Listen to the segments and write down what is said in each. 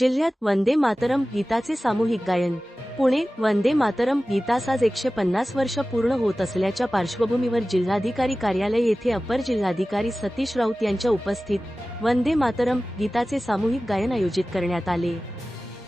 जिल्ह्यात वंदे मातरम गीताचे सामूहिक गायन. पुणे वंदे मातरम गीतास आज एकशे पन्नास वर्ष पूर्ण होत असल्याच्या पार्श्वभूमीवर जिल्हाधिकारी कार्यालय येथे अपर जिल्हाधिकारी सतीश राऊत यांच्या उपस्थित वंदे मातरम गीताचे सामूहिक गायन आयोजित करण्यात आले.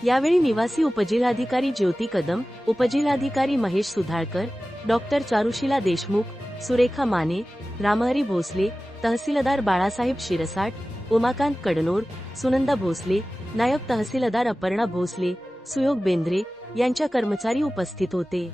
यावेळी निवासी उपजिल्हाधिकारी ज्योती कदम उपजिल्हाधिकारी महेश सुधाळकर डॉक्टर चारुशिला देशमुख सुरेखा माने रामहरी भोसले तहसीलदार बाळासाहेब शिरसाट उमाकांत कडनोर सुनंदा भोसले नायब तहसीलदार अपर्णा भोसले सुयोग बेंद्रे यांच्या कर्मचारी उपस्थित होते.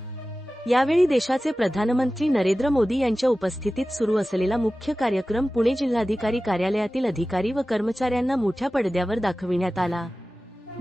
यावेळी देशाचे प्रधानमंत्री नरेंद्र मोदी यांच्या उपस्थितीत सुरू असलेला मुख्य कार्यक्रम पुणे जिल्हाधिकारी कार्यालयातील अधिकारी व कर्मचाऱ्यांना मोठ्या पडद्यावर दाखविण्यात आला.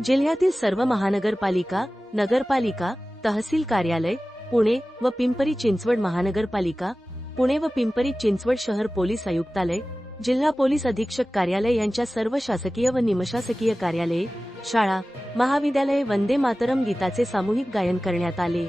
जिल्ह्यातील सर्व महानगरपालिका नगरपालिका तहसील कार्यालय पुणे व पिंपरी चिंचवड महानगरपालिका पुणे व पिंपरी चिंचवड शहर पोलीस आयुक्तालय जिल्हा पोलीस अधीक्षक कार्यालय यांच्या सर्व शासकीय व निमशासकीय कार्यालये शाळा महाविद्यालये वंदे मातरम गीताचे सामूहिक गायन करण्यात आले.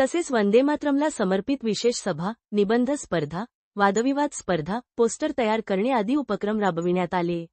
तसेच वंदे मातरमला समर्पित विशेष सभा निबंध स्पर्धा वादविवाद स्पर्धा पोस्टर तयार करणे आदी उपक्रम राबविण्यात आले.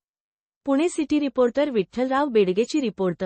पुणे सिटी रिपोर्टर विठ्ठलराव बेडगेची रिपोर्ट